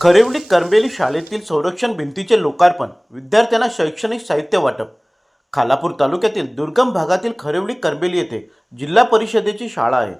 खरेवली करंबेली शाळेतील संरक्षण भिंतीचे लोकार्पण विद्यार्थ्यांना शैक्षणिक साहित्य वाटप. खालापूर तालुक्यातील दुर्गम भागातील खरेवली करंबेली येथे जिल्हा परिषदेची शाळा आहे.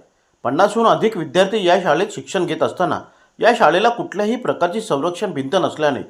पन्नासहून अधिक विद्यार्थी या शाळेत शिक्षण घेत असताना या शाळेला कुठल्याही प्रकारची संरक्षण भिंत नसल्याने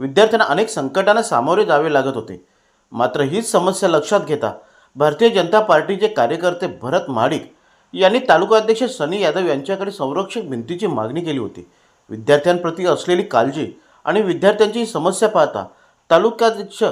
विद्यार्थ्यांना अनेक संकटांना सामोरे जावे लागत होते. मात्र हीच समस्या लक्षात घेता भारतीय जनता पार्टीचे कार्यकर्ते भरत महाडिक यांनी तालुकाध्यक्ष सनी यादव यांच्याकडे संरक्षक भिंतीची मागणी केली होती. विद्यार्थ्यांप्रती असलेली काळजी आणि विद्यार्थ्यांची समस्या पाहता तालुकाध्यक्ष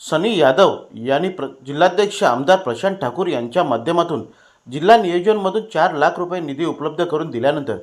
सनी यादव यांनी प्र जिल्हाध्यक्ष आमदार प्रशांत ठाकूर यांच्या माध्यमातून जिल्हा नियोजनमधून चार लाख रुपये निधी उपलब्ध करून दिल्यानंतर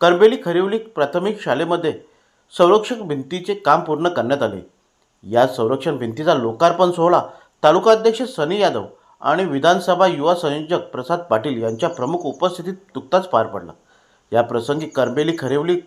करबेली खरिवली प्राथमिक शाळेमध्ये संरक्षक भिंतीचे काम पूर्ण करण्यात आले. या संरक्षण भिंतीचा लोकार्पण सोहळा तालुकाध्यक्ष सनी यादव आणि विधानसभा युवा संयोजक प्रसाद पाटील यांच्या प्रमुख उपस्थितीत नुकताच पार पडला. या प्रसंगी करबेली खरेवली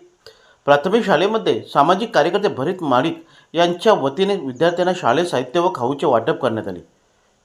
प्राथमिक शाळेमध्ये सामाजिक कार्यकर्ते भरित माडिक यांच्या वतीने विद्यार्थ्यांना शालेय साहित्य व खाऊचे वाटप करण्यात आले.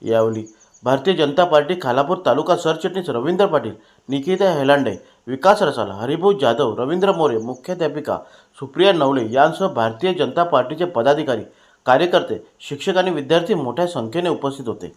यावेळी भारतीय जनता पार्टी खालापूर तालुका सरचिटणीस रवींद्र पाटील निकिता हेलांडे विकास रसाल हरिभाऊ जाधव रवींद्र मोरे मुख्याध्यापिका सुप्रिया नवले यांसह भारतीय जनता पार्टीचे पदाधिकारी कार्यकर्ते शिक्षक आणि विद्यार्थी मोठ्या संख्येने उपस्थित होते.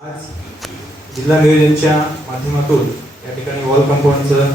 जिल्हा नियोजनच्या माध्यमातून या ठिकाणी वॉल कंपाऊंडचं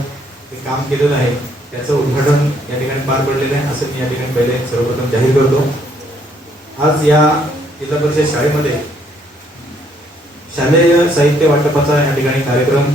काम केलेलं आहे. त्याचं उद्घाटन या ठिकाणी पार पडलेलं आहे. असं मी या ठिकाणी पहिले सर्वप्रथम जाहीर करतो. आज या जिल्हा परिषद शाळेमध्ये शालेय साहित्य वाटपाचा या ठिकाणी कार्यक्रम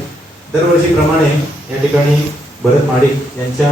दरवर्षीप्रमाणे या ठिकाणी भरत माडिक यांच्या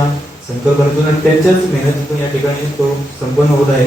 संकल्पनेतून आणि त्यांच्याच मेहनतीतून या ठिकाणी तो संपन्न होत आहे.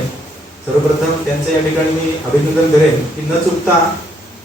सर्वप्रथम त्यांचं या ठिकाणी मी अभिनंदन करेन की न चुकता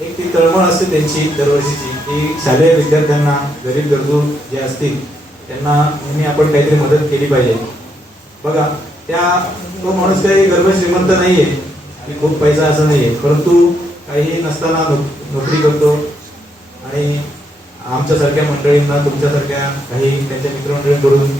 एक ती तळमळ असते त्यांची दरवर्षीची की शालेय विद्यार्थ्यांना गरीब गरजू जे असतील त्यांना नेहमी आपण काहीतरी मदत केली पाहिजे. बघा त्या तो माणूस काही गर्भ श्रीमंत नाहीये की खूप पैसा असं नाहीये. परंतु काही नसताना नोकरी करतो आणि आमच्यासारख्या मंडळींना तुमच्यासारख्या काही त्यांच्या मित्रमंडळींकडून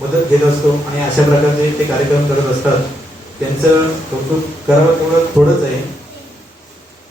मदत घेत असतो आणि अशा प्रकारचे ते कार्यक्रम करत असतात त्यांचं कौतुक करावं तेवढं थोडंच आहे.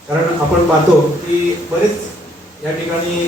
कारण आपण पाहतो की बरेच या ठिकाणी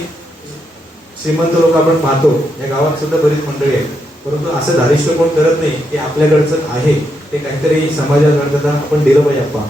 श्रीमंत लोक आपण पाहतो. या गावात सुद्धा बरीच मंडळी आहेत. परंतु असं धारिष्ट कोण करत नाही की आपल्याकडचं आहे. ते काहीतरी समाजाकरता आपण दिलं पाहिजे आपण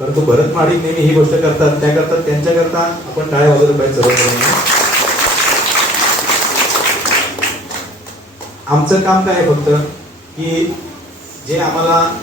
परंतु भरत माडिक नेहमी ही गोष्ट करतात. त्या करतात त्यांच्याकरता आपण टाळ्या वाजवलं पाहिजे सर्वप्रथम. आमचं काम काय आहे फक्त की जे आम्हाला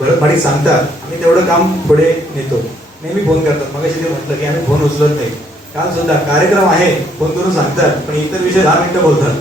भरत माडिक सांगतात आम्ही तेवढं काम पुढे नेतो. नेहमी फोन करतात. मग ते म्हटलं की आम्ही फोन उचलत नाही. काल सुद्धा कार्यक्रम आहे फोन करून सांगतात पण इतर विषय दहा मिनिटं बोलतात.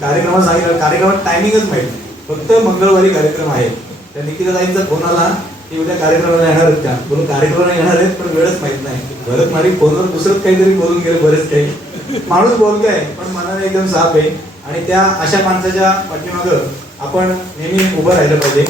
कार्यक्रमात सांगितलं कार्यक्रमात टायमिंगच माहीत फक्त मंगळवारी कार्यक्रम आहे. त्या निकिता ताईंचा फोन आला की उद्या कार्यक्रमाला येणार आहेत का बोलून कार्यक्रमाला येणार आहेत पण वेळच माहीत नाही. भरत मारी फोनवर दुसरंच काहीतरी बोलून गेले बरेच काही. माणूस बोलतोय पण मनाने एकदम साफ आहे. आणि त्या अशा माणसाच्या पाठीमागं आपण नेहमी उभं राहिलं पाहिजे.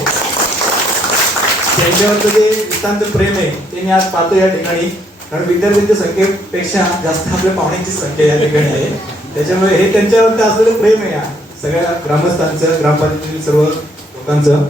त्यांच्यावरचं जे नितांत प्रेम आहे ते मी आज पाहतो या ठिकाणी. कारण विद्यार्थ्यांच्या संख्येपेक्षा जास्त आपल्या पाहुण्यांची संख्या या ठिकाणी आहे. त्याच्यामुळे हे त्यांच्यावरती असलेलं प्रेम आहे सगळ्या ग्रामस्थांचं ग्रामपंचायतीतील सर्व लोकांचं.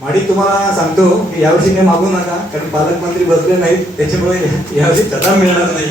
माडी तुम्हाला सांगतो की यावर्षी काही मागू नका कारण पालकमंत्री बसले नाहीत. त्याच्यामुळे यावर्षी छता मिळणार नाही.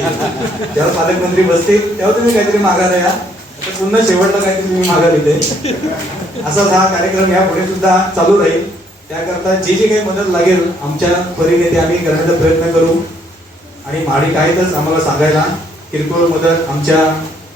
जेव्हा पालकमंत्री बसतील तेव्हा तुम्ही काहीतरी मागायला या पुन्हा शेवटला काहीतरी तुम्ही मागाल इथे असाच हा कार्यक्रम यापुढे सुद्धा चालू राहील. त्याकरता जी जी काही मदत लागेल आमच्या परीने ते आम्ही करण्याचा प्रयत्न करू. आणि माडी आहेतच आम्हाला सांगायला. किरकोळ मदत आमच्या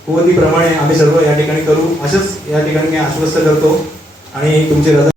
कुवतीप्रमाणे आम्ही सर्व या ठिकाणी करू. असंच या ठिकाणी मी आश्वस्त करतो. आणि तुमचे रजा